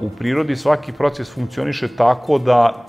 U prirodi svaki proces funkcioniše tako da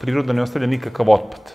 priroda ne ostavlja nikakav otpad.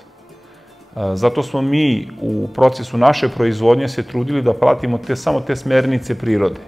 Zato smo mi u procesu naše proizvodnje se trudili da pratimo te, samo te smernice prirode.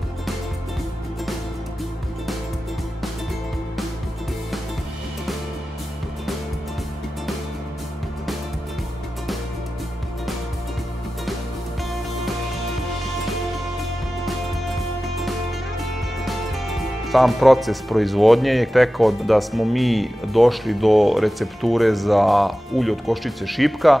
Sam proces proizvodnje je tekao da smo mi došli do recepture za ulje od koščice šipka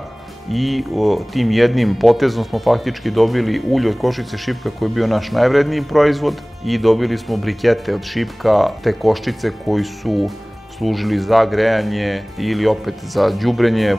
i tim jednim potezom smo faktički dobili ulje od koščice šipka koji je bio naš najvredniji proizvod i dobili smo brikete od šipka, te koščice koji su služili za grejanje ili opet za đubrenje.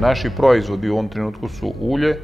Naši proizvodi u ovom trenutku su ulje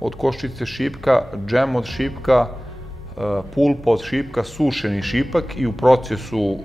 od koščice šipka, džem od šipka, e, pulpa od šipka, sušeni šipak i u procesu e,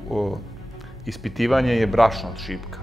ispitivanja je brašno od šipka.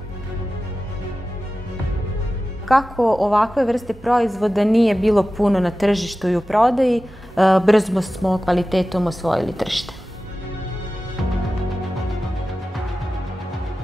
Kako ovakve vrste proizvoda nije bilo puno na tržištu i u prodaji, e, brzo smo kvalitetom osvojili tržište.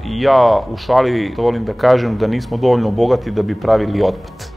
Ja u šali volim da kažem da nismo dovoljno bogati da bi pravili otpad.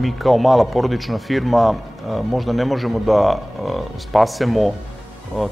Mi kao mala porodična firma e, možda ne možemo da e, spasemo e,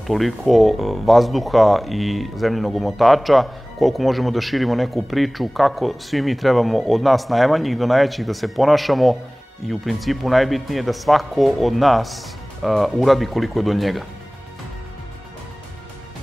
toliko vazduha i zemljenog omotača, koliko možemo da širimo neku priču, kako svi mi trebamo od nas najmanjih do najvećih da se ponašamo i u principu najbitnije je da svako od nas uh, uradi koliko je do njega.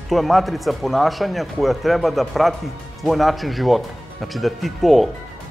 To je matrica ponašanja koja treba da prati tvoj način života. Znači da ti to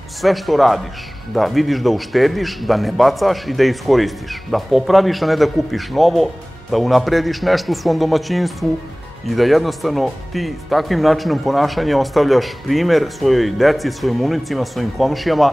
sve što radiš, da vidiš da uštediš, da ne bacaš i da iskoristiš. Da popraviš, a ne da kupiš novo, da unaprediš nešto u svom domaćinstvu, i da jednostavno ti takvim načinom ponašanja ostavljaš primer svojoj deci, svojim unicima, svojim komšijama,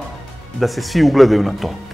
da se svi ugledaju na to.